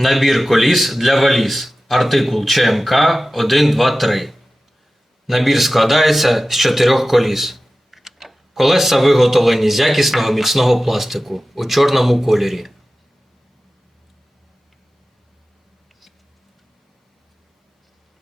Набір коліс для валіз. Артикул ЧМК 123. Набір складається з чотирьох коліс. Колеса виготовлені з якісного міцного пластику у чорному кольорі.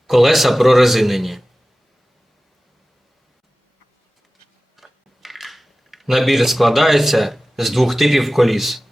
Колеса прорезинені. Набір складається з двох типів коліс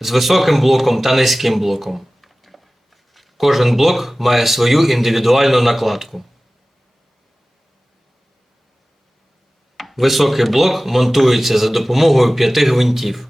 з високим блоком та низьким блоком. Кожен блок має свою індивідуальну накладку. Високий блок монтується за допомогою п'яти гвинтів.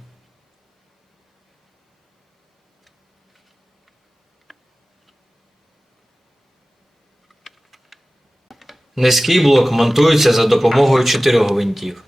Низький блок монтується за допомогою чотирьох гвинтів.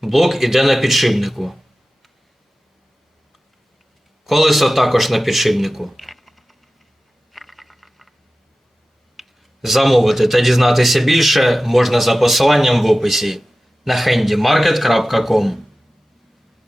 Блок іде на підшипнику. Колесо також на підшипнику. Замовити та дізнатися більше можна за посиланням в описі на handymarket.com